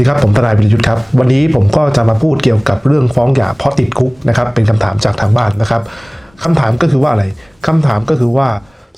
สวัสดีครับผมทนายวิรยุทธ์ครับวันนี้ผมก็จะมาพูดเกี่ยวกับเรื่องฟ้องหย่าเพราะติดคุกนะครับเป็นคำถามจากทางบ้านนะครับคำถามก็คือว่าอะไรคำถามก็คือว่า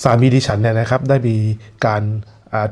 สามีดิฉันเนี่ยนะครับได้มีการ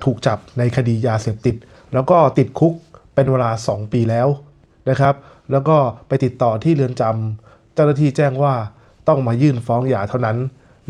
ถูกจับในคดียาเสพติด แล้วก็ติดคุกเป็นเวลา 2 ปีแล้วนะครับ แล้วก็ไปติดต่อที่เรือนจำเจ้าหน้าที่แจ้งว่าต้องมายื่นฟ้องหย่าเท่านั้น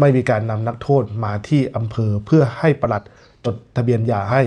ไม่มีการนำนักโทษมาที่อำเภอเพื่อให้ประลัดจดทะเบียนหย่าให้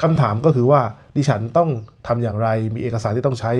คำถามก็คือว่า ดิฉันต้องทำอย่างไร มีเอกสารที่ต้องใช้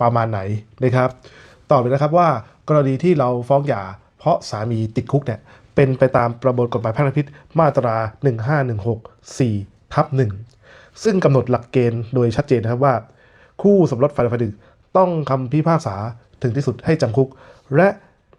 ประมาณไหนนะครับตอบเลยนะครับว่ากรณีที่เราฟ้องหย่า เพราะสามีติดคุกเนี่ยเป็นไปตามประมวลกฎหมายแพ่งและพิษมาตรา 15164ทับ1ซึ่งกำหนดหลักเกณฑ์โดยชัดเจนนะครับว่า คู่สมรสฝ่ายใดฝ่ายหนึ่งต้องคำพิพากษาถึงที่สุดให้จำคุก และ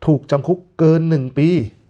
ถูกจำคุกเกิน 1 ปี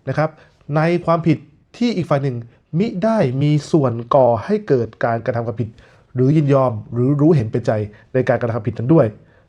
นะครับ ในความผิดที่อีกฝ่ายหนึ่งมิได้มีส่วนก่อให้เกิดการกระทำความผิด หรือยินยอมหรือรู้เห็นเป็นใจในการกระทำความผิดนั้นด้วย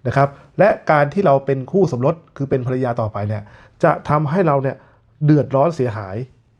นะครับ และการที่เราเป็นคู่สมรสคือเป็นภรรยาต่อไปเนี่ยจะทำให้เราเนี่ยเดือดร้อนเสียหาย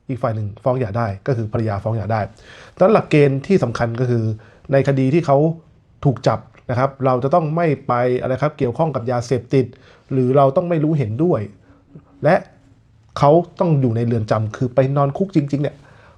อีกฝ่ายหนึ่งฟ้องหย่าได้ก็คือภรรยาฟ้องหย่าได้ดังนั้นหลักเกณฑ์ที่สำคัญก็คือในคดีที่เขาถูกจับนะครับ เราจะต้องไม่ไปอะไรครับเกี่ยวข้องกับยาเสพติด หรือเราต้องไม่รู้เห็นด้วย และเขาต้องอยู่ในเรือนจำคือไปนอนคุกจริงๆเนี่ย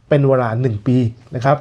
เป็นเวลา 1 ปีนะครับ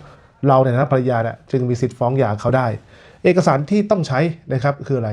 เราเนี่ยนะภรรยาเนี่ยจึงมีสิทธิ์ฟ้องหย่าเขาได้ เอกสารที่ต้องใช้นะครับคืออะไร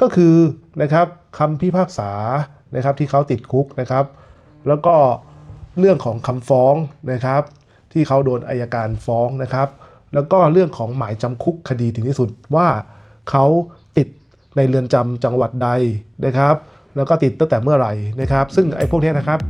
ก็คือนะครับคำพิพากษานะครับที่เขาติดคุกนะครับ แล้วก็เรื่องของคำฟ้องนะครับ ที่เขาโดนอายการฟ้องนะครับ แล้วก็เรื่องของหมายจำคุกคดีถึงที่สุดว่าเขาติดในเรือนจำจังหวัดใดนะครับ แล้วก็ติดตั้งแต่เมื่อไหร่นะครับ ซึ่งไอ้พวกเนี้ยนะครับ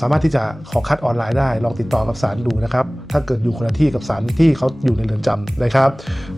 สามารถที่จะขอคัดออนไลน์ได้ ลองติดต่อกับศาลดูนะครับ ถ้าเกิดอยู่คนละที่กับศาลที่เขาอยู่ในเรือนจำนะครับ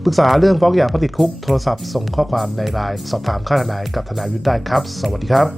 ปรึกษาเรื่องฟ้องหย่าเพราะติดคุก โทรศัพท์ส่งข้อความในไลน์สอบถามค่าทนายกับทนายยุทธได้ครับ สวัสดีครับ